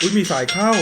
อุ้ยมีสายเข้า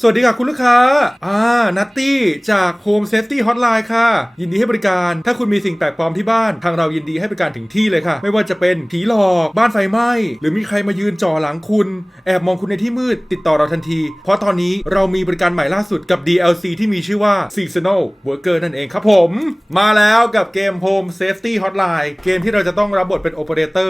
สวัสดีค่ะคุณลูกค้า อ่า นัตตี้จาก Home Safety Hotline ค่ะ ยินดีให้บริการ ถ้าคุณมีสิ่งแปลกปลอมที่บ้าน ทางเรายินดีให้บริการถึงที่เลยค่ะ ไม่ว่าจะเป็นผีหลอก บ้านไฟไหม้ หรือมีใครมายืนจ่อหลังคุณ แอบมองคุณในที่มืด ติดต่อเราทันที เพราะตอนนี้เรามีบริการใหม่ล่าสุดกับ DLC ที่มีชื่อว่า Seasonal Worker นั่นเองครับผม มาแล้วกับเกม Home Safety Hotline เกมที่เราจะต้องรับบทเป็นโอเปอเรเตอ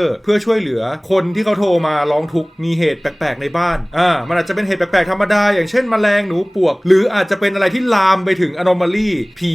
ร์เพื่อช่วยเหลือคนที่เขาโทรมาร้องทุกข์มีเหตุแปลกๆในบ้าน อ่า มันอาจจะเป็นเหตุแปลกๆธรรมดาอย่างเช่นแมลงหนูปวก หรืออาจจะเป็นอะไรที่ลามไปถึง anomaly ผี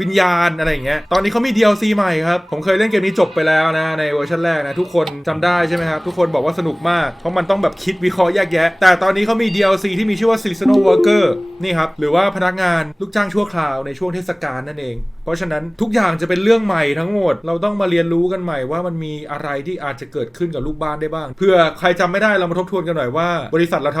วิญญาณอะไรอย่างเงี้ยตอนนี้เขามี DLC ใหม่ครับ ผมเคยเล่นเกมนี้จบไปแล้วนะ ในเวอร์ชันแรกนะ ทุกคนจำได้ใช่ไหมครับ ทุกคนบอกว่าสนุกมาก เพราะมันต้องแบบคิดวิเคราะห์แยกแยะ แต่ตอนนี้เขามี DLC ที่มีชื่อว่า seasonal worker นี่ครับ หรือว่าพนักงานลูกจ้างชั่วคราวในช่วงเทศกาลนั่นเอง เพราะฉะนั้นทุกอย่างจะเป็นเรื่องใหม่ทั้งหมด เราต้องมาเรียนรู้กันใหม่ว่ามันมีอะไรที่อาจจะเกิดขึ้นกับลูกบ้านได้บ้าง เพื่อใครจำไม่ได้เรามาทบทวนกันหน่อยว่าบริษัทเราท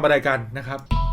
ำอะไรกันนะครับ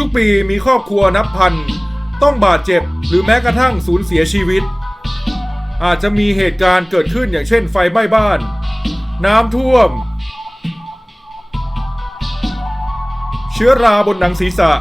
ทุกๆปีมีครอบครัวนับพัน ต้องบาดเจ็บหรือแม้กระทั่งสูญเสียชีวิต อาจจะมีเหตุการณ์เกิดขึ้นอย่างเช่นไฟไหม้บ้าน น้ำท่วม เชื้อราบนหนังศีรษะ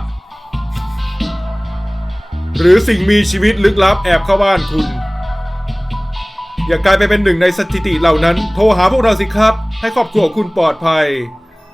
หรือสิ่งมีชีวิตลึกลับแอบเข้าบ้านคุณ อย่ากลายไปเป็นหนึ่งในสถิติเหล่านั้น โทรหาพวกเราสิครับ ให้ครอบครัวคุณปลอดภัย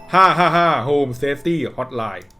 555 Home Safety Hotline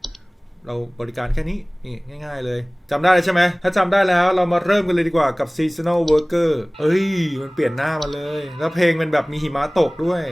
เราบริการแค่นี้นี่ง่าย ๆ เลยจำได้ใช่ไหมถ้าจำได้แล้วเรามาเริ่มกันเลยดีกว่ากับ Seasonal Worker เอ้ย มันเปลี่ยนหน้ามาเลย แล้วเพลงเป็นแบบมีหิมะตกด้วย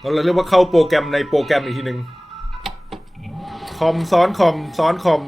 เราเรียกว่าเข้าโปรแกรมในโปรแกรมอีกทีหนึ่งคอมซ้อนคอมซ้อนคอม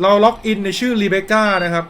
เราล็อกอินในชื่อรีเบคก้านะครับ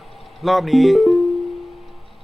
รอบนี้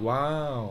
ว้าว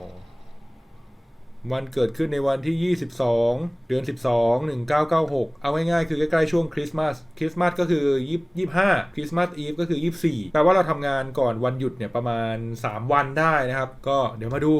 วันเกิดขึ้นในวันที่ 22 เดือน 12 1996 เอาง่ายๆ คือใกล้ๆช่วงคริสต์มาส คริสต์มาสก็คือ20 25 คริสต์มาสอีฟก็คือ 24 แปลว่าเราทำงานก่อนวันหยุดเนี่ยประมาณ 3 วันได้นะครับ ก็เดี๋ยวมาดู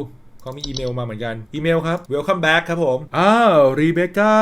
เขามีอีเมลมาเหมือนกัน อีเมลครับ welcome back ครับผม อ้าวรีเบคก้า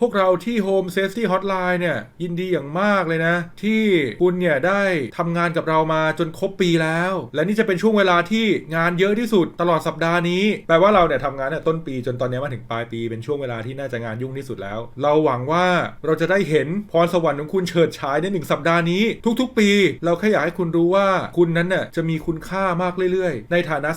พวกเราที่ Home Safety Hotline เนี่ย ยินดีอย่างมากเลยนะ ที่คุณเนี่ยได้ทำงานกับเรามาจนครบปีแล้ว และนี่จะเป็นช่วงเวลาที่งานเยอะที่สุดตลอดสัปดาห์นี้ แปลว่าเราเนี่ยทำงานเนี่ยต้นปีจนตอนนี้มาถึงปลายปีเป็นช่วงเวลาที่น่าจะงานยุ่งที่สุดแล้ว เราหวังว่าเราจะได้เห็นพรสวรรค์ของคุณเฉิดฉายในหนึ่งสัปดาห์นี้ ทุกๆ ปี เราแค่อยากให้คุณรู้ว่าคุณนั้นน่ะจะมีคุณค่ามากเรื่อยๆ ในฐานะ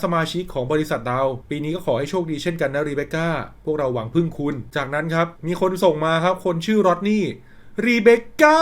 สมาชิกของบริษัทเราปีนี้ก็ขอให้โชคดีเช่นกันนะรีเบคก้าพวกเราหวังพึ่งคุณ จากนั้นครับ มีคนส่งมาครับ คนชื่อรอดนี่รีเบคก้า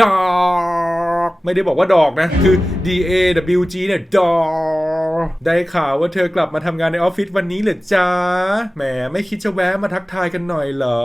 ดอก ไม่ได้บอกว่าดอกนะ คือ D A W G เนี่ยดอก ได้ข่าวว่าเธอกลับมาทำงานในออฟฟิศวันนี้เหรอจ๊ะแหมไม่คิดจะแวะมาทักทายกันหน่อยเหรอ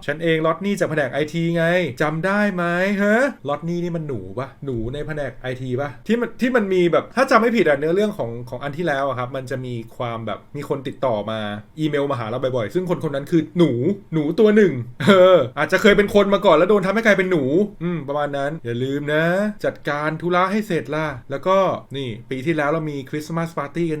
ฉันเองลอตนี่จากแผนกไอทีไงจำได้ไหมฮะลอตนี่นี่มันหนูปะหนูในแผนกไอทีปะที่มันที่มันมีแบบถ้าจำไม่ผิดอะเนื้อเรื่องของของอันที่แล้วอะครับ มันจะมีความแบบมีคนติดต่อมาอีเมลมาหาเราบ่อยๆ ซึ่งคนคนนั้นคือหนูหนูตัวหนึ่งเอออาจจะเคยเป็นคนมาก่อนแล้วโดนทำให้กลายเป็นหนู อืมประมาณนั้นอย่าลืมนะ จัดการธุระให้เสร็จล่ะแล้วก็นี่ปีที่แล้วเรามีคริสต์มาสปาร์ตี้กัน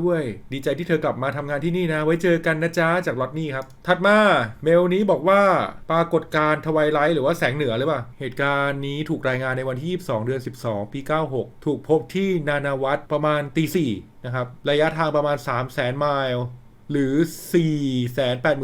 ด้วย ดีใจที่เธอกลับมาทำงานที่นี่นะ ไว้เจอกันนะจ๊ะจากลอตนี่ครับ ถัดมาเมลนี้บอกว่าปรากฏการ์ทวายไลท์หรือว่าแสงเหนือหรือเปล่า เหตุการณ์นี้ถูกรายงานในวันที่ 22 เดือน 12 ปี 96 ถูกพบที่นานาวัตประมาณตีสี่นะครับ ระยะทางประมาณ 3 0 0 0 0 0 ไมล์หรือ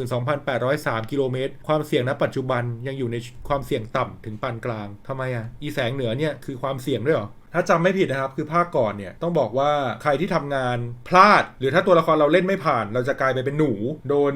482,803 กิโลเมตร ความเสี่ยงณปัจจุบันยังอยู่ในความเสี่ยงต่ำถึงปานกลางทำไมอะ อีแสงเหนือเนี่ยคือความเสี่ยงด้วยหรอ ถ้าจำไม่ผิดนะครับ คือภาคก่อนเนี่ยต้องบอกว่าใครที่ทำงานพลาด หรือถ้าตัวละครเราเล่นไม่ผ่าน เราจะกลายไปเป็นหนู โดน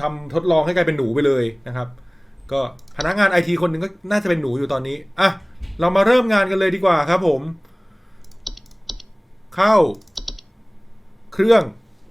ทำทดลองให้กลายเป็นหนูไปเลยนะครับ ก็พนักงานไอทีคนหนึ่งก็น่าจะเป็นหนูอยู่ตอนนี้อะเรามาเริ่มงานกันเลยดีกว่าครับผม เข้า เครื่อง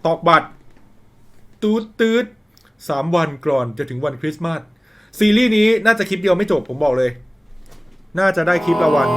ตอกบัตรตูดตืดสามวันก่อนจะถึงวันคริสต์มาสซีรีส์นี้น่าจะคลิปเดียวไม่จบผมบอกเลย น่าจะได้คลิปละวัน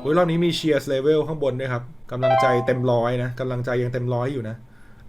โอ้ยรอบนี้มีเชียร์เลเวลข้างบนด้วยครับกำลังใจเต็มร้อยนะกำลังใจยังเต็มร้อยอยู่นะ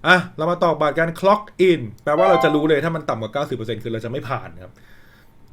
อะเรามาตอกบัตรกัน clock in แปลว่าเราจะรู้เลยถ้ามันต่ำกว่า 90%คือเราจะไม่ผ่านครับ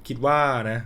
คิดว่านะ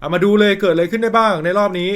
เอามาดูเลยเกิดอะไรขึ้นได้บ้างในรอบนี้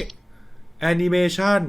animation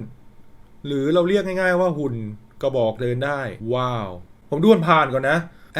หรือเราเรียกง่ายๆว่าหุ่นกระบอกเดินได้ ว้าว ผมดูผ่านก่อนนะ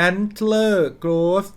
antler growth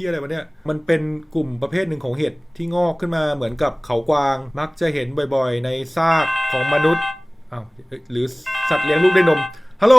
ที่อะไรวะเนี่ย มันเป็นกลุ่มประเภทหนึ่งของเห็ดที่งอกขึ้นมาเหมือนกับเขากวาง มักจะเห็นบ่อยๆ ในซากของมนุษย์อ้าวหรือสัตว์เลี้ยงลูกด้วยนมฮัลโหล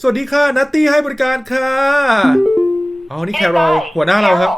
สวัสดีค่ะนัตตี้ให้บริการค่ะ อ๋อนี่แคโรลหัวหน้าเราครับ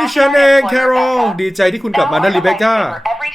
ดิฉันเองแคโรลดีใจที่คุณกลับมานะรีเบคก้า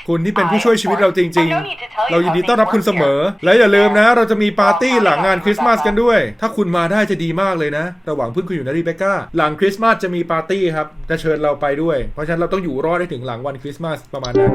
คุณที่เป็นผู้ช่วยชีวิตเราจริง ๆ เรายินดีต้อนรับคุณเสมอ และอย่าลืมนะ เราจะมีปาร์ตี้หลังงานคริสต์มาสกันด้วย ถ้าคุณมาได้จะดีมากเลยนะ ระหว่างเพื่อนคุณอยู่นะรีเบคก้า หลังคริสต์มาสจะมีปาร์ตี้ครับจะเชิญเราไปด้วย เพราะฉะนั้นเราต้องอยู่รอดได้ถึงหลังวันคริสต์มาสประมาณนั้น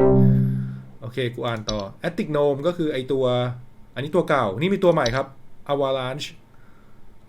โอเค กูอ่านต่อ a t t i c Gnome ก็คือไอตัว อันนี้ตัวเก่า นี่มีตัวใหม่ครับ Avalanche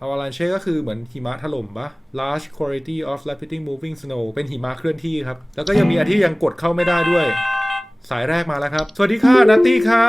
Avalanche ก็คือเหมือนหิมะถล่มปะ Large quantity of rapidly moving snow เป็นหิมะเคลื่อนที่ครับ แล้วก็ยังมีอันที่ยังกดเข้าไม่ได้ด้วย สายแรกมาแล้วครับ สวัสดีค่ะนัตตี้ค่ะ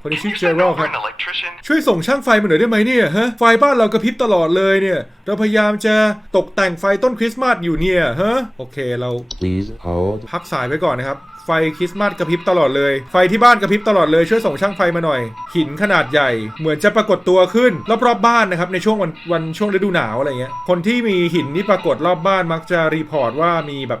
คนนี้ชื่อเจอรัลครับ an electrician? ช่วยส่งช่างไฟมาหน่อยได้ไหมเนี่ยฮะ ไฟบ้านเรากระพริบตลอดเลยเนี่ย เราพยายามจะตกแต่งไฟต้นคริสต์มาสอยู่เนี่ยฮะ โอเคเรา Please hold. พักสายไว้ก่อนนะครับ ไฟคริสต์มาสกระพริบตลอดเลย ไฟที่บ้านกระพริบตลอดเลยช่วยส่งช่างไฟมาหน่อย หินขนาดใหญ่ เหมือนจะปรากฏตัวขึ้นรอบๆบบ้านนะครับในช่วงวันวันช่วงฤดูหนาวอะไรเงี้ยคนที่มีหินที่ปรากฏรอบบ้านมักจะรีพอร์ตว่ามีแบบ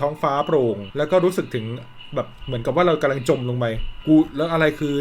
ท้องฟ้าโปร่ง แล้วก็รู้สึกถึงแบบเหมือนกับว่าเรากำลังจมลงไปกูแล้วอะไรคือ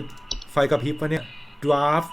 ไฟกระพริบวะเนี่ยดราฟ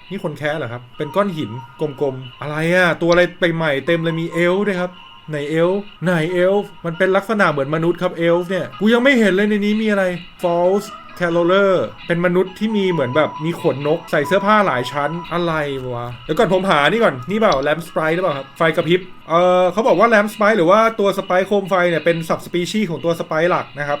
นี่คนแค้เหรอครับ เป็นก้อนหินกลมๆ อะไรอะตัวอะไรไปใหม่เต็มเลยมีเอลด้วยครับ ไหนเอลฟ์ไหนเอลฟ์มันเป็นลักษณะเหมือนมนุษย์ครับเอลฟ์เนี่ย กูยังไม่เห็นเลยในนี้มีอะไร false caroler เป็นมนุษย์ที่มีเหมือนแบบมีขนนกใส่เสื้อผ้าหลายชั้นอะไรวะเดี๋ยวก่อนผมหานี่ก่อน นี่เปล่าแลมสไปร์หรือเปล่าครับ ไฟกระพริบเออเขาบอกว่าแลมสไปร์หรือว่าตัวสไปร์โคมไฟเนี่ยเป็นสับสปีชีส์ของตัวสไปร์หลักนะครับ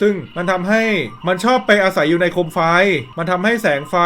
ซึ่งมันทำให้มันชอบไปอาศัยอยู่ในโคมไฟ มันทำให้แสงไฟ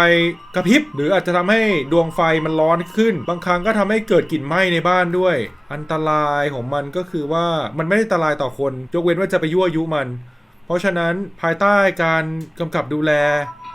กระพริบ หรืออาจจะทำให้ดวงไฟมันร้อนขึ้น บางครั้งก็ทำให้เกิดกลิ่นไหม้ในบ้านด้วย อันตรายของมันก็คือว่ามันไม่ได้อันตรายต่อคนยกเว้นว่าจะไปยั่วยุมัน ราะฉะนั้นภายใต้การกำกับดูแล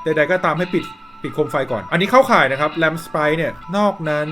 ใดๆก็ตามให้ปิดปิดโคมไฟก่อน อันนี้เข้าข่ายนะครับ Lamp Sprite เนี่ย นอกนั้น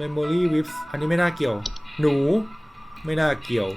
Memory Whips อันนี้ไม่น่าเกี่ยว หนูไม่น่าเกี่ยว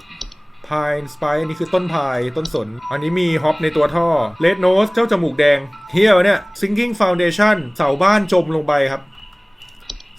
Pine Spike อันนี้คือต้นพายต้นสน อันนี้มีฮอปในตัวท่อ Red Nose เจ้าจมูกแดงเฮียวเนี่ย Sinking Foundation เสาบ้านจมลงไปครับ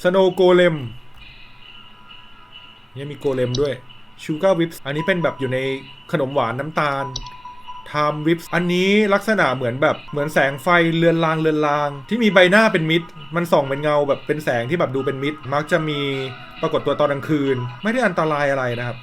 Snow Golem เนี่ยมีโกเลมด้วย Sugar Whips อันนี้เป็นแบบอยู่ในขนมหวานน้ำตาล Time Whips อันนี้ลักษณะเหมือนแบบเหมือนแสงไฟเลือนลางเลือนลาง ที่มีใบหน้าเป็นมิด มันส่องเป็นเงาแบบเป็นแสงที่แบบดูเป็นมิด มักจะมีปรากฏตัวตอนกลางคืน ไม่ได้อันตรายอะไรนะครับ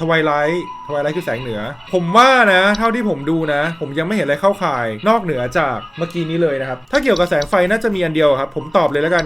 ทวายไลท์ทวายไลท์คือแสงเหนือ ผมว่านะ เท่าที่ผมดูนะ ผมยังไม่เห็นอะไรเข้าข่าย นอกเหนือจากเมื่อกี้นี้เลยนะครับ ถ้าเกี่ยวกับแสงไฟน่าจะมีอันเดียวครับ ผมตอบเลยแล้วกัน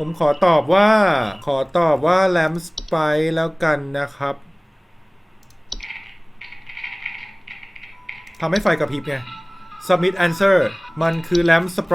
ผมขอตอบว่า ขอตอบว่าแลมสไปแล้วกันนะครับทำให้ไฟกระพริบไง submit answer มันคือแลมสไป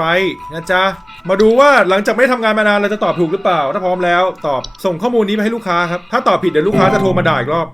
นะจ๊ะ มาดูว่าหลังจากไม่ทำงานมานานเราจะตอบถูกหรือเปล่า ถ้าพร้อมแล้วตอบส่งข้อมูลนี้ไปให้ลูกค้าครับ ถ้าตอบผิดเดี๋ยวลูกค้าจะโทรมาด่าอีกรอบ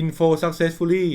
info successfully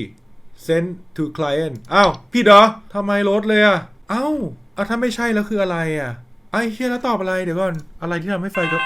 sent to client อ้าวพี่เหรอทำไมลดเลยอะ อ้าอะถ้าไม่ใช่แล้วคืออะไรอะ ไอ้เฮียแล้วตอบอะไรเดี๋ยวก่อน อะไรที่ทำให้ไฟก็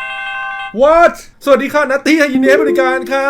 what สวัสดีค่ะนัตตี้ยินดีให้บริการค่ะ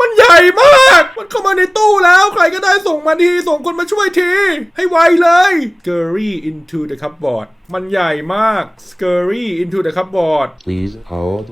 มันใหญ่มาก มันเข้ามาในตู้แล้ว ใครก็ได้ส่งมาทีส่งคนมาช่วยที ให้ไวเลย scurry into the cupboard มันใหญ่มาก scurry into the cupboard Please hold.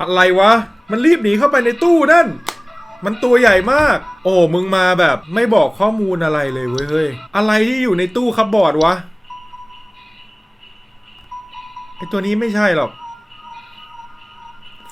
อะไรวะ มันรีบหนีเข้าไปในตู้นั่นมันตัวใหญ่มาก โอ้ มึงมาแบบไม่บอกข้อมูลอะไรเลยเว้ยเฮ้ยอะไรที่อยู่ในตู้คับบอร์ดวะ ไอตัวนี้ไม่ใช่หรอก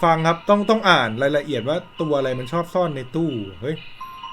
ฟังครับต้องต้องอ่านรายละเอียดว่าตัวอะไรมันชอบซ่อนในตู้ เฮ้ย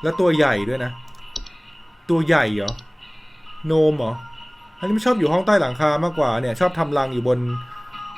แล้วตัวใหญ่ด้วยนะ ตัวใหญ่เหรอ โนมเหรอ อันนี้ไม่ชอบอยู่ห้องใต้หลังคามากกว่าเนี่ย ชอบทำรังอยู่บน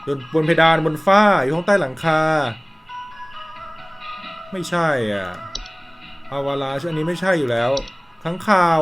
บนบนเพดานบนฝ้าอยู่ห้องใต้หลังคา ไม่ใช่อะอาวาลาชอันนี้ไม่ใช่อยู่แล้วข้างข่าว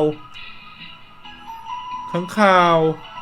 ข้างข่าว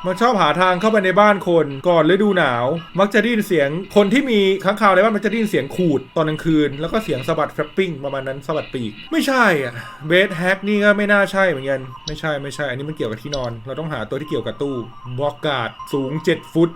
มันชอบหาทางเข้าไปในบ้านคนก่อนฤดูหนาว มักจะได้ยินเสียงคนที่มีข้างข่าวในบ้านมันจะได้ยินเสียงขูดตอนกลางคืน แล้วก็เสียงสะบัดแฟลปปิ้งประมาณนั้นสะบัดปีก ไม่ใช่อะเบสแฮกนี่ก็ไม่น่าใช่เหมือนกันไม่ใช่ไม่ใช่ อันนี้มันเกี่ยวกับที่นอน เราต้องหาตัวที่เกี่ยวกับตู้บล็อกการ์ดสูง 7 ฟุต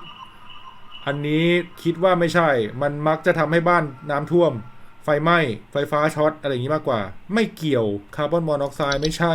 อันนี้คิดว่าไม่ใช่ มันมักจะทำให้บ้านน้ำท่วม ไฟไหม้ไฟฟ้าช็อตอะไรอย่างนี้มากกว่า ไม่เกี่ยวคาร์บอนมอนอกไซด์ไม่ใช่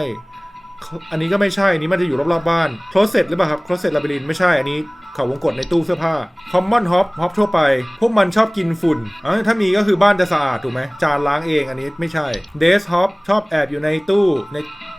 อันนี้ก็ไม่ใช่อันนี้มันจะอยู่รอบๆบ้านคลอเซ็ตหรือเปล่าครับคลอเซ็ตลาบิรินไม่ใช่อันนี้เขาวงกดในตู้เสื้อผ้าคอมมอนฮอปฮอปทั่วไป พวกมันชอบกินฝุ่นอะถ้ามีก็คือบ้านจะสะอาดถูกไหมจานล้างเองอันนี้ไม่ใช่เดสฮอปชอบแอบอยู่ในตู้ใน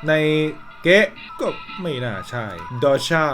ในเก๊ะก็ไม่น่าใช่ดอชา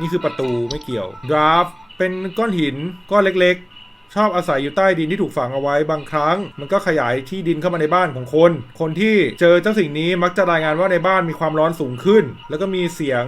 นี่คือประตูไม่เกี่ยวดราฟเป็นก้อนหินก้อนเล็กๆ ชอบอาศัยอยู่ใต้ดินที่ถูกฝังเอาไว้บางครั้ง มันก็ขยายที่ดินเข้ามาในบ้านของคน คนที่เจอเจ้าสิ่งนี้มักจะรายงานว่าในบ้านมีความร้อนสูงขึ้น แล้วก็มีเสียง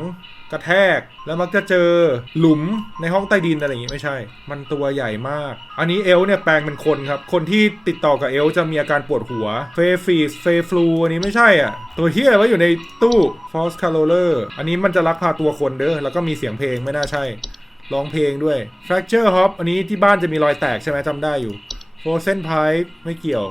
กระแทกแล้วมักจะเจอหลุมในห้องใต้ดินอะไรอย่างงี้ไม่ใช่ มันตัวใหญ่มาก อันนี้เอลเนี่ยแปลงเป็นคนครับ คนที่ติดต่อกับเอลจะมีอาการปวดหัว เฟฟีสเฟฟลูอันนี้ไม่ใช่อะ ตัวที่อะไรวะอยู่ในตู้ false caroler อันนี้มันจะลักพาตัวคนเด้อแล้วก็มีเสียงเพลงไม่น่าใช่ ร้องเพลงด้วย Fracture Hop อันนี้ที่บ้านจะมีรอยแตกใช่ไหมจำได้อยู่ Frozen Pipe ไม่เกี่ยว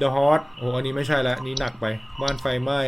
The Hot โอ้อันนี้ไม่ใช่ละนี้หนักไป บ้านไฟไหม้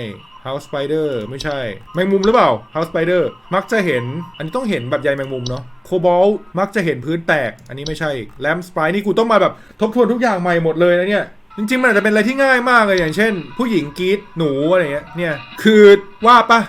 House Spider ไม่ใช่ แมงมุมหรือเปล่า House Spider มักจะเห็น อันนี้ต้องเห็นแบบใยแมงมุมเนาะ Cobalt มักจะเห็นพื้นแตก อันนี้ไม่ใช่ Lamp Spy นี่กูต้องมาแบบทบทวนทุกอย่างใหม่หมดเลยนะเนี่ยจริงๆ มันอาจจะเป็นอะไรที่ง่ายมากเลยอย่างเช่น ผู้หญิงกรีดหนูอะไรเงี้ยเนี่ยคือว่าปะ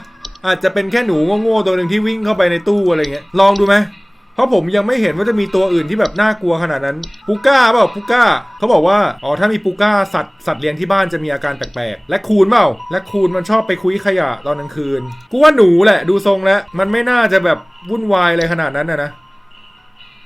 อาจจะเป็นแค่หนูโง่ๆตัวหนึ่งที่วิ่งเข้าไปในตู้อะไรเงี้ยลองดูไหม ราะผมยังไม่เห็นว่าจะมีตัวอื่นที่แบบน่ากลัวขนาดนั้นปูก้าเปล่าปูก้าเขาบอกว่าอ๋อถ้ามีปูก้าสัตว์สัตว์เลี้ยงที่บ้านจะมีอาการแปลกๆ และคูนเปล่า และคูนมันชอบไปคุยขยะตอนกลางคืนกูว่าหนูแหละดูทรงแล้ว มันไม่น่าจะแบบวุ่นวายอะไรขนาดนั้นนะนะ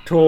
โทร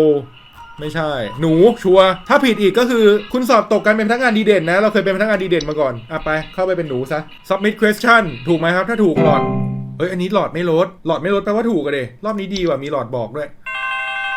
ไม่ใช่ หนูชัวถ้าผิดอีกก็คือคุณสอบตกกันเป็นพนักงานดีเด่นนะ เราเคยเป็นพนักงานดีเด่นมาก่อน อะไป เข้าไปเป็นหนูซะ submit question ถูกไหมครับ ถ้าถูกหลอดเอ้ย อันนี้หลอดไม่ลด หลอดไม่ลดแปลว่าถูกอะเดรอบนี้ดีว่ามีหลอดบอกด้วย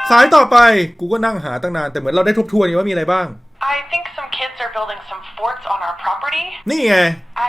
สายต่อไปกูก็นั่งหาตั้งนาน แต่เหมือนเราได้ทบทวนนี่ว่ามีอะไรบ้าง I think some kids are building some forts on our property. นี่ไง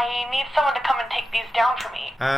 I need someone to come and take these down for me. อ่า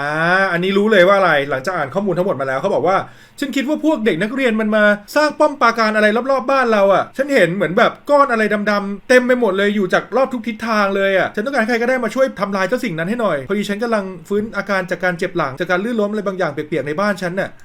อันนี้รู้เลยว่าอะไร หลังจากอ่านข้อมูลทั้งหมดมาแล้วเขาบอกว่า ฉันคิดว่าพวกเด็กนักเรียนมันมาสร้างป้อมปราการอะไรรอบๆบ้านเราอะ่ะ ฉันเห็นเหมือนแบบก้อนอะไรดำๆเต็มไปหมดเลยอยู่จากรอบทุกทิศทางเลยอะ่ะ ฉันต้องการใครก็ได้มาช่วยทำลายเจ้าสิ่งนั้นให้หน่อย พอดีฉันกำลังฟื้นอาการจากการเจ็บหลังจากการลื่นล้มอะไรบางอย่างเปียกๆในบ้านฉันน่ะ Please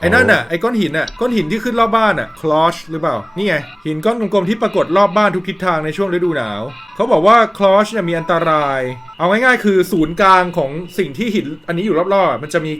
ไอ้นั่นน่ะไอ้ก้อนหินน่ะก้อนหินที่ขึ้นรอบบ้านน่ะคลอชหรือเปล่า นี่ไง หินก้อนกลมๆที่ปรากฏรอบบ้านทุกทิศทางในช่วงฤดูหนาว เขาบอกว่าคลอชเนี่ยมีอันตราย เอาง่ายๆ คือศูนย์กลางของสิ่งที่หินอันนี้อยู่รอบๆมันจะมี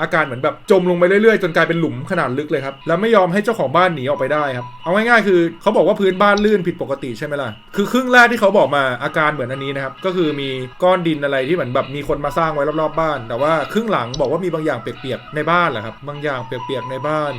อาการเหมือนแบบจมลงไปเรื่อยๆ จนกลายเป็นหลุมขนาดลึกเลยครับแล้วไม่ยอมให้เจ้าของบ้านหนีออกไปได้ครับเอาง่ายๆคือเขาบอกว่าพื้นบ้านลื่นผิดปกติใช่ไหมล่ะคือครึ่งแรกที่เขาบอกมาอาการเหมือนอันนี้นะครับก็คือมีก้อนดินอะไรที่เหมือนแบบมีคนมาสร้างไว้รอบๆบ้าน แต่ว่าครึ่งหลังบอกว่ามีบางอย่างเปียกๆในบ้านแหละครับบางอย่างเปียกๆในบ้าน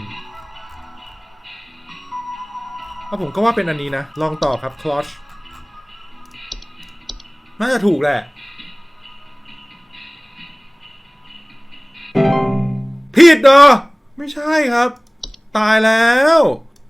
เอาผมก็ว่าเป็นอันนี้นะ ลองต่อครับคลอชน่าจะถูกแหละ ผิดเหรอ ไม่ใช่ครับ ตายแล้ว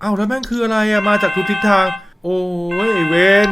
เอาแล้วแม่งคืออะไรอะมาจากทุกทิศทาง โอ้ยไอเวน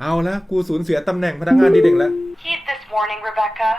เอาละกูสูญเสียตำแหน่งพนักงานดีเด่นแล้ว Heed this warning, Rebecca.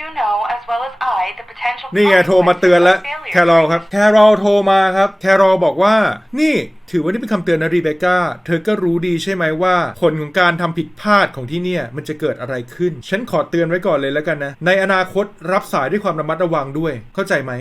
You know as well as I the potential นี่ไงโทรมาเตือนแล้ว consequences of แครอลครับ แครอลโทรมาครับ แครอลบอกว่า นี่ถือว่านี่เป็นคำเตือนนะรีเบคก้า เธอก็รู้ดีใช่ไหมว่า ผลของการทำผิดพลาดของที่เนี่ย มันจะเกิดอะไรขึ้น ฉันขอเตือนไว้ก่อนเลยแล้วกันนะ ในอนาคตรับสายด้วยความระมัดระวังด้วย เข้าใจไหม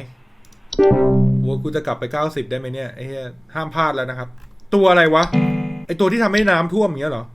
โอ้กูจะกลับไป 90 ได้ไหมเนี่ยไอ้เหี้ยห้ามพลาดแล้วนะครับ ตัวอะไรวะ ไอตัวที่ทำให้น้ำท่วมอย่างเงี้ยเหรอ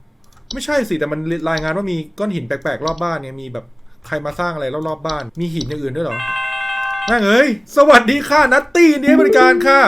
ไม่ใช่สิ แต่มันรายงานว่ามีก้อนหินแปลกๆ รอบบ้านเนี่ย มีแบบ ใครมาสร้างอะไรรอบๆบ้าน มีหินอย่างอื่นด้วยเหรอแม่งเอ้ย สวัสดีค่ะ นัตตี้นี้บริการค่ะ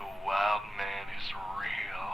The wild man is real.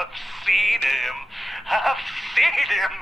I've seen him. I've seen him.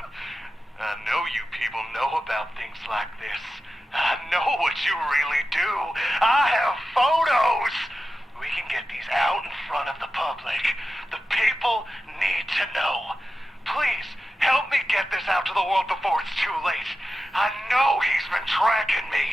I know you people know about things like this. I know what you really do. I have photos. We can get these out in front of the public. The people need to know. Please help me get this out to the world before it's too late. I know he's been tracking me.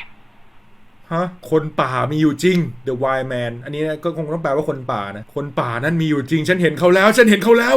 ฮะ คนป่ามีอยู่จริง The Wild Man อันนี้ก็คงต้องแปลว่าคนป่านะ คนป่านั้นมีอยู่จริง ฉันเห็นเขาแล้ว ฉันเห็นเขาแล้ว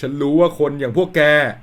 ฉันรู้ว่าคนอย่างพวกแก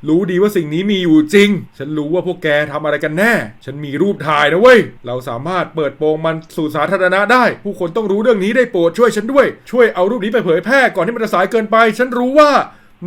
รู้ดีว่าสิ่งนี้มีอยู่จริง ฉันรู้ว่าพวกแกทำอะไรกันแน่ ฉันมีรูปถ่ายนะเว้ย เราสามารถเปิดโปงมันสู่สาธารณะได้ ผู้คนต้องรู้เรื่องนี้ได้โปรดช่วยฉันด้วย ช่วยเอารูปนี้ไปเผยแพร่ก่อนที่มันจะสายเกินไป ฉันรู้ว่า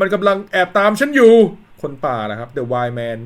มันกำลังแอบตามฉันอยู่ คนป่านะครับ The Wild Man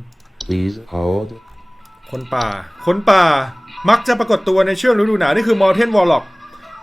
Please hold. คนป่า คนป่า มักจะปรากฏตัวในช่วงฤดูหนาวนี่คือมอร์เทนวอลล็อก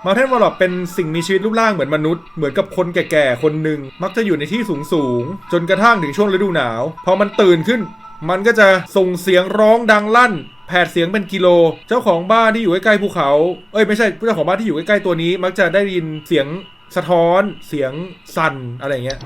มอร์เทนวอลล็อกเป็นสิ่งมีชีวิตรูปร่างเหมือนมนุษย์ เหมือนกับคนแก่ๆ คนหนึ่ง มักจะอยู่ในที่สูงสูงๆจนกระทั่งถึงช่วงฤดูหนาว พอมันตื่นขึ้น มันก็จะส่งเสียงร้องดังลั่น แผดเสียงเป็นกิโล เจ้าของบ้านที่อยู่ใกล้ๆภูเขา เอ้ยไม่ใช่เจ้าของบ้านที่อยู่ใกล้ๆตัวนี้ มักจะได้ยินเสียงสะท้อน เสียงสั่นอะไรอย่างเงี้ย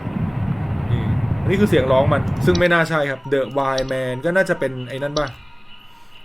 นี่อันนี่คือเสียงร้องมันซึ่งไม่น่าใช่ครับ The Wild Man ก็น่าจะเป็นไอ้นั่นป่ะ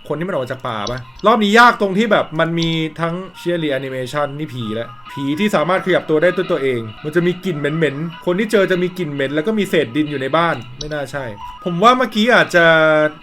คนที่มันออกมาจากป่าปะรอบนี้ยากตรงที่แบบมันมีทั้งเชียร์รีแอนิเมชันนี่ผีแล้วผีที่สามารถขยับตัวได้ตัวตัวเอง มันจะมีกลิ่นเหม็นๆ คนที่เจอจะมีกลิ่นเหม็น แล้วก็มีเศษดินอยู่ในบ้านไม่น่าใช่ ผมว่าเมื่อกี้อาจจะ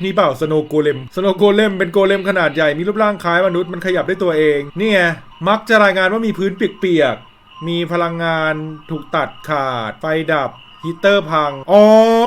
นี่เปล่าสโนโกเลมสโนโกเลมเป็นโกเลมขนาดใหญ่มีรูปร่างคล้ายมนุษย์มันขยับได้ตัวเองนี่ไงมักจะรายงานว่ามีพื้นเปียกๆมีพลังงานถูกตัดขาดไฟดับ ฮีเตอร์พัง อ๋อ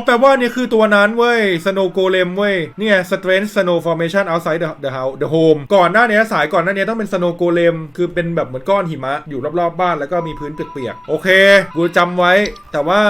แปลว่านี่คือตัวนั้นเว้ย Snow Golem เว้ยเนี่ย Strange Snow Formation outside the the house the home ก่อนหน้านี้สายก่อนหน้านี้ต้องเป็น Snow Golem คือเป็นแบบเหมือนก้อนหิมะอยู่รอบๆบ้านแล้วก็มีพื้นเปียกๆ โอเคกูจำไว้ แต่ว่า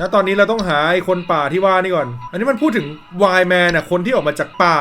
ณตอนนี้เราต้องหาไอ้คนป่าที่ว่านี่ก่อน อันนี้มันพูดถึงวายแมนน่ะคนที่ออกมาจากป่า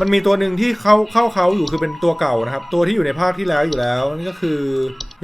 มันมีตัวหนึ่งที่เขาเข้าเขาอยู่คือเป็นตัวเก่านะครับ ตัวที่อยู่ในภาคที่แล้วอยู่แล้ว นี่ก็คือ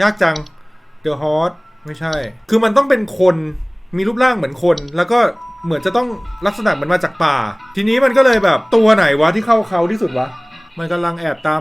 ยากจัง The h o t ไม่ใช่ คือมันต้องเป็นคน มีรูปร่างเหมือนคน แล้วก็เหมือนจะต้องลักษณะเหมือนมาจากป่า ทีนี้มันก็เลยแบบตัวไหนวะที่เข้าเขาที่สุดวะ มันกำลังแอบตาม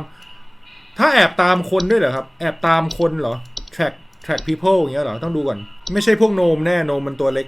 ถ้าแอบตามคนด้วยเหรอครับ แอบตามคนเหรอ track track people อย่างเงี้ยเหรอ ต้องดูก่อน ไม่ใช่พวกโนมแน่โนมมันตัวเล็ก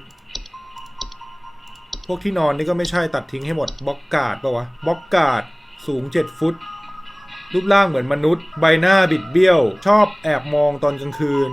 พวกที่นอนนี่ก็ไม่ใช่ตัดทิ้งให้หมดบล็อกกาดปะวะบล็อกกาดสูง 7 ฟุต รูปร่างเหมือนมนุษย์ ใบหน้าบิดเบี้ยว ชอบแอบมองตอนกลางคืน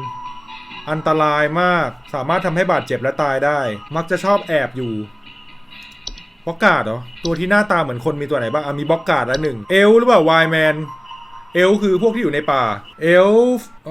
อันตรายมาก สามารถทำให้บาดเจ็บและตายได้ มักจะชอบแอบอยู่บ็อกกาดเหรอ ตัวที่หน้าตาเหมือนคนมีตัวไหนบ้างอะมีบ็อกกาดละหนึ่ง เอลหรือเปล่าวายแมน เอลคือพวกที่อยู่ในป่า เอล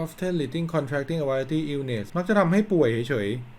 often leading contracting a variety illness มักจะทำให้ป่วยเฉยๆ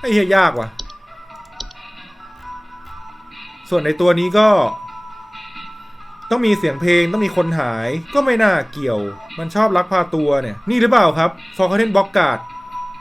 ไอ้เฮียยากว่ะ ส่วนในตัวนี้ก็ ต้องมีเสียงเพลงต้องมีคนหาย ก็ไม่น่าเกี่ยว มันชอบลักพาตัวเนี่ย นี่หรือเปล่าครับฟอร์คเทนบล็อกการ์ด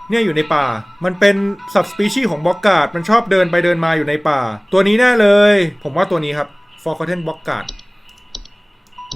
เนี่ยอยู่ในป่า มันเป็นสัตว์สปีชีส์ของบล็อกการ์ดมันชอบเดินไปเดินมาอยู่ในป่า ตัวนี้แน่เลย ผมว่าตัวนี้ครับฟอร์คเทนบล็อกการ์ด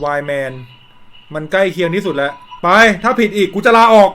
วายแมนมันใกล้เคียงที่สุดแล้ว ไป ถ้าผิดอีกกูจะลาออก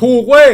ถูกเว้ย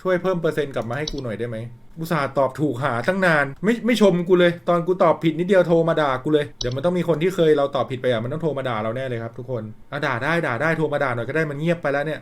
ช่วยเพิ่มเปอร์เซ็นต์กลับมาให้กูหน่อยได้ไหม อุตส่าห์ตอบถูกหาตั้งนาน ไม่ไม่ชมกูเลย ตอนกูตอบผิดนิดเดียวโทรมาด่ากูเลย เดี๋ยวมันต้องมีคนที่เคยเราตอบผิดไปอะมันต้องโทรมาด่าเราแน่เลยครับทุกคนอะด่าได้ด่าได้โทรมาด่าหน่อยก็ได้มันเงียบไปแล้วเนี่ย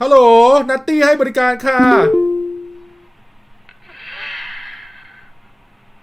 ฮัลโหลนัตตี้ให้บริการค่ะ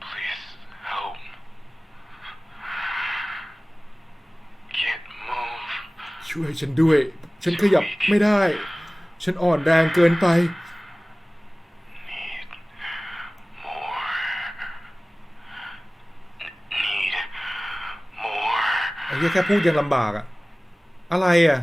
Please help. Can't move. ช่วยฉันด้วย ฉันขยับไม่ได้ ฉันอ่อนแรงเกินไป Need more. Need more. ไอ้เหี้ย แค่พูดยังลำบากอะอะไรอะ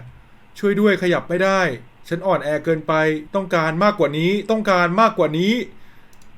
ช่วยด้วยขยับไม่ได้ ฉันอ่อนแอเกินไปต้องการมากกว่านี้ต้องการมากกว่านี้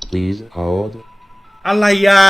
Please hold. อะไรยา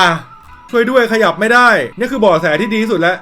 ช่วยด้วยขยับไม่ได้ นี่คือเบ่อแสที่ดีที่สุดแล้ว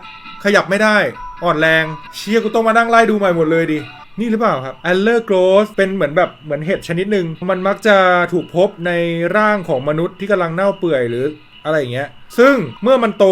ขยับไม่ได้ อ่อนแรง เชียกูต้องมานั่งไล่ดูใหม่หมดเลยดิ นี่หรือเปล่าครับ a l l e r growth เป็นเหมือนแบบเหมือนเห็ดชนิดหนึ่ง มันมักจะถูกพบในร่างของมนุษย์ที่กำลังเน่าเปื่อยหรือ อะไรอย่างเงี้ย ซึ่งเมื่อมันโต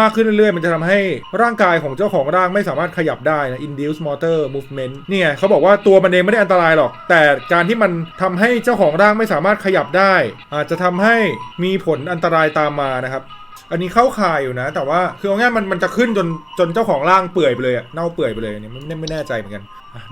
มากขึ้นเรื่อยๆ มันจะทำให้ร่างกายของเจ้าของร่างไม่สามารถขยับได้นะ induce motor movement เนี่ยเขาบอกว่าตัวมันเองไม่ได้อันตรายหรอก แต่การที่มันทำให้เจ้าของร่างไม่สามารถขยับได้ อาจจะทำให้มีผลอันตรายตามมานะครับอันนี้เข้าข่ายอยู่นะ แต่ว่าคือเอาง่ายมันมันจะขึ้นจนจนเจ้าของร่างเปื่อยไปเลยเน่าเปื่อยไปเลยเนี่ยไม่ไม่แน่ใจเหมือนกัน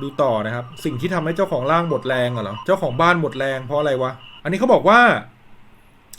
ดูต่อนะครับ สิ่งที่ทำให้เจ้าของร่างหมดแรงเหรอเจ้าของบ้านหมดแรงเพราะอะไรวะอันนี้เขาบอกว่า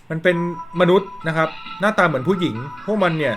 มันเป็นมนุษย์นะครับ หน้าตาเหมือนผู้หญิง พวกมันเนี่ย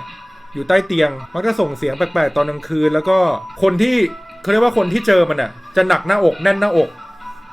อยู่ใต้เตียง มันก็ส่งเสียงแปลกๆตอนกลางคืน แล้วก็คนที่เขาเรียกว่าคนที่เจอมันอะจะหนักหน้าอกแน่นหน้าอก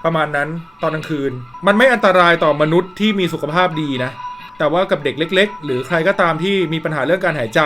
ประมาณนั้นตอนกลางคืน มันไม่อันตรายต่อมนุษย์ที่มีสุขภาพดีนะ แต่ว่ากับเด็กเล็ก ๆ หรือใครก็ตามที่มีปัญหาเรื่องการหายใจ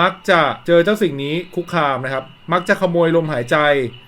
มักจะเจอเจ้าสิ่งนี้คุกคามนะครับ มักจะขโมยลมหายใจ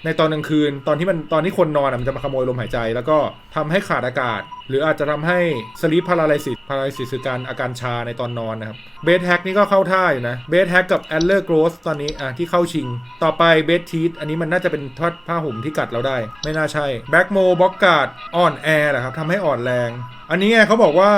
ในตอนกลางคืน ตอนที่มันตอนที่คนนอนอะมันจะมาขโมยลมหายใจ แล้วก็ทำให้ขาดอากาศ หรืออาจจะทำให้สลีปพาราไลซิสพาราไลซิสคือการอาการชาในตอนนอนนะครับเบสแฮกนี่ก็เข้าท่าอยู่นะเบสแฮกกับแอลเลอร์โกรสตอนนี้อะที่เข้าชิง ต่อไปเบสที t อันนี้มันน่าจะเป็นทอดผ้าห่มที่กัดเราได้ ไม่น่าใช่แบ็กโมบ็อกการ์ดอ่อนแอร์นะครับทำให้อ่อนแรง อันนี้เขาบอกว่า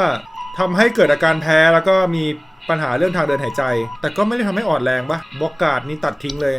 ทำให้เกิดอาการแพ้แล้วก็มี ปัญหาเรื่องทางเดินหายใจ แต่ก็ไม่ได้ทำให้อ่อนแรงปะบล็อกการ์ดนี่ตัดทิ้งเลย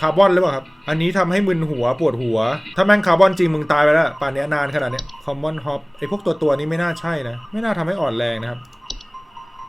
คาร์บอนหรือเปล่าครับ อันนี้ทำให้มึนหัวปวดหัว ถ้าแม่งคาร์บอนจริงมึงตายไปแล้ว ป่านนี้นานขนาดนี้คอมมอนฮอปไอพวกตัวตัวนี้ไม่น่าใช่นะ ไม่น่าทำให้อ่อนแรงนะครับ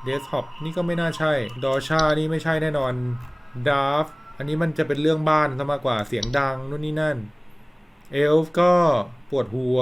เดสฮอปนี่ก็ไม่น่าใช่ ดอชานี่ไม่ใช่แน่นอนดาฟอันนี้มันจะเป็นเรื่องบ้านซะมากกว่าเสียงดังนู่นนี่นั่นเอลฟ์ก็ ปวดหัว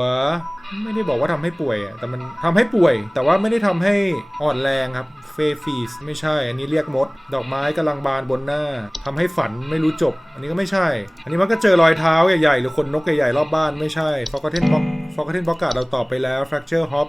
ไม่ได้บอกว่าทำให้ป่วยแต่มันทำให้ป่วย แต่ว่าไม่ได้ทำให้อ่อนแรงครับเฟฟีสไม่ใช่ อันนี้เรียกมด ดอกไม้กำลังบานบนหน้าทำให้ฝันไม่รู้จบ อันนี้ก็ไม่ใช่ อันนี้มันก็เจอรอยเท้าใหญ่ๆหรือคนนกใหญ่ๆรอบบ้านไม่ใช่ฟอกเทนบ็อกฟอกเทนบ็อกกาเราตอบไปแล้ว fracture hop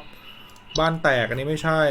บ้านแตกอันนี้ไม่ใช่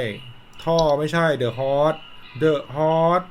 ท่อไม่ใช่ The Hot The Hot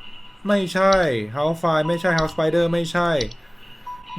ไม่ใช่ House Fire ไม่ใช่ House Spider ไม่ใช่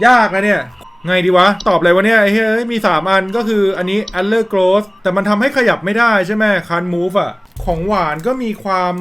ยากนะเนี่ย ไงดีวะ ตอบอะไรวะเนี่ยไอ้เฮ้ยมี 3 อันก็คืออันนี้ Aller Growth แต่มันทำให้ขยับไม่ได้ใช่ไหม Can't Move อะของหวานก็มีความ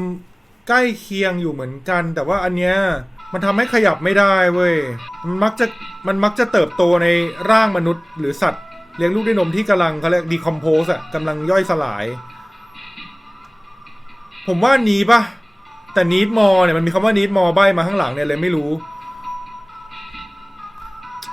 ใกล้เคียงอยู่เหมือนกัน แต่ว่าอันเนี้ยมันทำให้ขยับไม่ได้เว้ย มันมักจะมันมักจะเติบโตในร่างมนุษย์ หรือสัตว์เลี้ยงลูกด้วยนมที่กำลังเขาเรียก decompose อะกำลังย่อยสลาย ผมว่านี้ปะแต่ need more เนี่ยมันมีคำว่า need more ใบมาข้างหลังเนี่ยเลยไม่รู้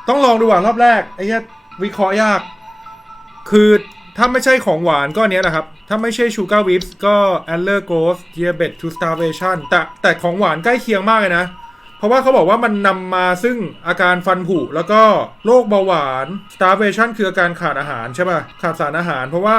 ต้องลองดูว่ารอบแรกไอ้เหี้ยวิเคราะห์ยาก คือถ้าไม่ใช่ของหวานก็อันเนี้ยนะครับ ถ้าไม่ใช่ชูการ์วิปส์ก็ aller growth diabetes to starvation แต่แต่ของหวานใกล้เคียงมากเลยนะ เพราะว่าเขาบอกว่ามันนำมาซึ่งอาการฟันผุแล้วก็โรคเบาหวานสตาร์เวชั่นคืออาการขาดอาหารใช่ป่ะ ขาดสารอาหารเพราะว่า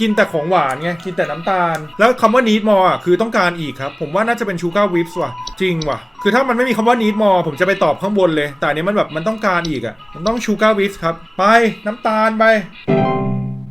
กินแต่ของหวานไง กินแต่น้ำตาล แล้วคำว่า need more อะคือต้องการอีกครับ ผมว่าน่าจะเป็น sugar whips ว่ะ จริงว่ะ คือถ้ามันไม่มีคำว่า need more ผมจะไปตอบข้างบนเลย แต่อันนี้มันแบบมันต้องการอีกอะ มันต้อง sugar whips ครับ ไปน้ำตาลไป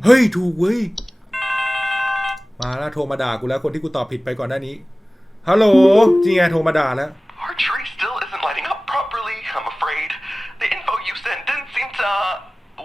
เฮ้ย ถูกเว้ย มาแล้วโทรมาด่ากูแล้วคนที่กูตอบผิดไปก่อนหน้านี้ ฮัลโหลจริงไงโทรมาด่าแล้ว Our tree still isn't lighting up properly, I'm afraid. The info you sent didn't seem to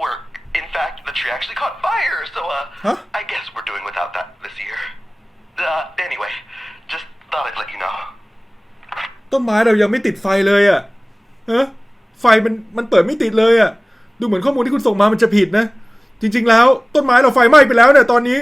work. In fact, the tree actually caught fire, so uh, Huh? I guess we're doing without that this year. Uh, anyway, just thought I'd let you know. ต้นไม้เรายังไม่ติดไฟเลยอะ่ะฮะไฟมันมันเปิดไม่ติดเลยอะ่ะดูเหมือนข้อมูลที่คุณส่งมามันจะผิดนะ จริง ๆ แล้วต้นไม้เราไฟไหม้ไปแล้วเนี่ยตอนนี้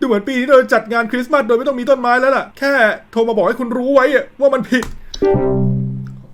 ดูเหมือนปีนี้เราจัดงานคริสต์มาสโดยไม่ต้องมีต้นไม้แล้วล่ะ แค่โทรมาบอกให้คุณรู้ไว้อะว่ามันผิด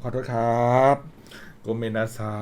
ขอโทษครับโกเมนาซา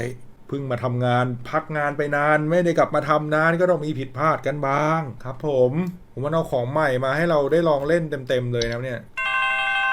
ย เพิ่งมาทำงานพักงานไปนาน ไม่ได้กลับมาทำนานก็ต้องมีผิดพลาดกันบ้างครับ ผม ผมว่าเอาของใหม่มาให้เราได้ลองเล่นเต็มๆเลยนะเนี่ย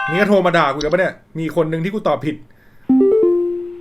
นี่ก็โทรมาด่ากูแล้วปะเนี่ย มีคนหนึ่งที่กูตอบผิด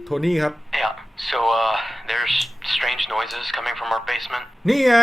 โทนี่ครับ Yeah, so, uh, there's strange noises coming from our basement. นี่ไง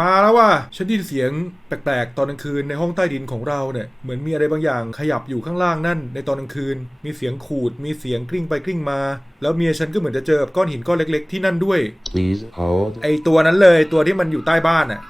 มาแล้วว่ะฉันได้ยินเสียงแปลกๆ ตอนกลางคืนในห้องใต้ดินของเราเนี่ย เหมือนมีอะไรบางอย่างขยับอยู่ข้างล่างนั่น ในตอนกลางคืน มีเสียงขูด มีเสียงกลิ้งไปกลิ้งมา แล้วเมียฉันก็เหมือนจะเจอกับก้อนหินก้อนเล็ก ๆ ที่นั่นด้วย Please hold. ไอตัวนั้นเลย ตัวที่มันอยู่ใต้บ้านน่ะ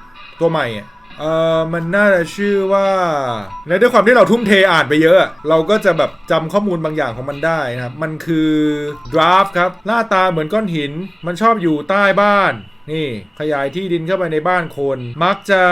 ตัวใหม่อะ เออมันน่าจะชื่อว่า และด้วยความที่เราทุ่มเทอ่านไปเยอะ เราก็จะแบบจำข้อมูลบางอย่างของมันได้นะครับ มันคือ draft ครับ หน้าตาเหมือนก้อนหิน มันชอบอยู่ใต้บ้านนี่ขยายที่ดินเข้าไปในบ้านคน มักจะ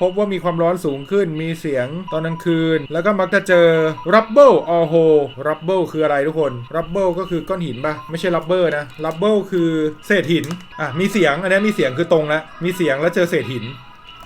พบว่ามีความร้อนสูงขึ้น มีเสียงตอนกลางคืน แล้วก็มักจะเจอ rubble or hole rubble คืออะไรทุกคน rubble ก็คือก้อนหินปะไม่ใช่ rubber นะ rubble คือเศษหิน อะ มีเสียง อันนี้มีเสียงคือตรงแล้ว มีเสียงแล้วเจอเศษหิน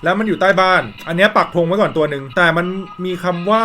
แล้วมันอยู่ใต้บ้าน อันนี้ปักธงไว้ก่อนตัวหนึ่ง แต่มันมีคำว่า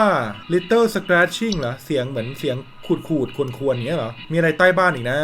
little scratching เหรอ เสียงเหมือนเสียงขูดขูดๆควรควรๆอย่างเงี้ยเหรอ มีอะไรใต้บ้านอีกนะ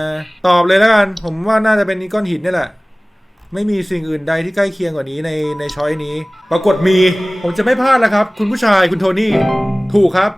ตอบเลยแล้วกัน ผมว่าน่าจะเป็นนี่ก้อนหินนี่แหละ ไม่มีสิ่งอื่นใดที่ใกล้เคียงกว่านี้ในในช้อยนี้ ปรากฏมี ผมจะไม่พลาดแล้วครับ คุณผู้ชายคุณโทนี่ ถูกครับ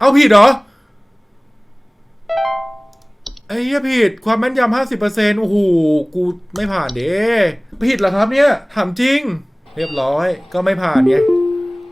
เอาผิดเหรอ ไอ้เหี้ยผิดความแม่นยำห้าสิบเปอร์เซ็นต์โอ้โหกูไม่ผ่านเด้ผิดเหรอครับเนี่ยถามจริง เรียบร้อยก็ไม่ผ่านไง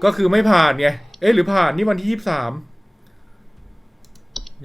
ก็คือไม่ผ่านไงเอ๊ะหรือผ่านนี่วันที่ยี่สาม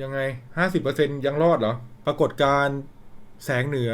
ยังไงห้าสิบเปอร์เซ็นต์ยังรอดเหรอ ปรากฏการแสงเหนือ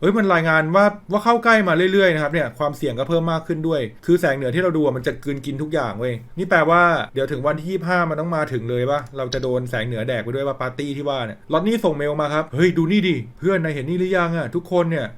เฮ้ยมันรายงานว่าว่าเข้าใกล้มาเรื่อยๆนะครับเนี่ยความเสี่ยงก็เพิ่มมากขึ้นด้วย คือแสงเหนือที่เราดูมันจะกืนกินทุกอย่างเว้ยนี่แปลว่าเดี๋ยวถึงวันที่ 25 มันต้องมาถึงเลยปะเราจะโดนแสงเหนือแดกไปด้วยว่าปาร์ตี้ที่ว่าเนี่ยล็อตนี้ส่งเมลมาครับเฮ้ยดูนี่ดิเพื่อนนายเห็นนี่หรือยังอะทุกคนเนี่ย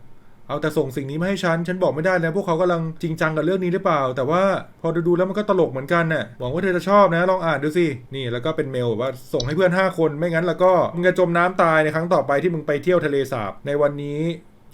เอาแต่ส่งสิ่งนี้มาให้ฉัน ฉันบอกไม่ได้แล้วพวกเขากำลังจริงจังกับเรื่องนี้หรือเปล่า แต่ว่าพอดูดูๆแล้วมันก็ตลกเหมือนกันน่ะ หวังว่าเธอจะชอบนะ ลองอ่านดูสิ นี่แล้วก็เป็นเมลบบว่าส่งให้เพื่อน 5 คน ไม่งั้นแล้วก็มึงจะจมน้ำตายในครั้งต่อไปที่มึงไปเที่ยวทะเลสาบ ในวันนี้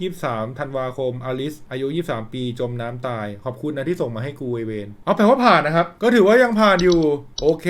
23ธันวาคมอลิส อายุ 23 ปี จมน้ำตาย ขอบคุณนะที่ส่งมาให้กูไอเวนเอาแปลว่าผ่านนะครับ ก็ถือว่ายังผ่านอยู่ โอเค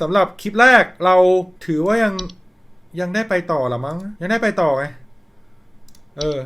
สำหรับคลิปแรกเราถือว่ายังยังได้ไปต่อละมั้ง ยังได้ไปต่อไง เออ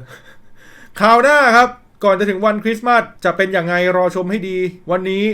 คราวหน้าครับ ก่อนจะถึงวันคริสต์มาสจะเป็นอย่างไงรอชมให้ดี วันนี้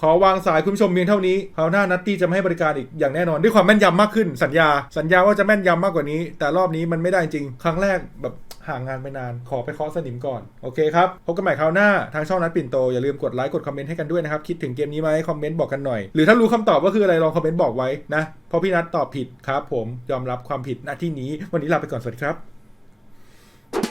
ขอวางสายคุณผู้ชมเพียงเท่านี้คราวหน้านัตตี้จะไม่ให้บริการอีกอย่างแน่นอน ด้วยความแม่นยำมากขึ้น สัญญา สัญญาว่าจะแม่นยำมากกว่านี้ แต่รอบนี้มันไม่ได้จริง ครั้งแรกแบบห่างงานไปนาน ขอไปเคาะสนิมก่อน โอเคครับ พบกันใหม่คราวหน้า ทางช่องนัดปิ่นโต อย่าลืมกดไลค์ กดคอมเมนต์ให้กันด้วยนะครับ คิดถึงเกมนี้ไหมคอมเมนต์บอกกันหน่อย หรือถ้ารู้คำตอบว่าคืออะไร ลองคอมเมนต์บอกไว้นะ เพราะพี่นัทตอบผิดครับ ผม ยอมรับความผิดหน้าที่นี้ วันนี้ลาไปก่อน สวัสดีครับ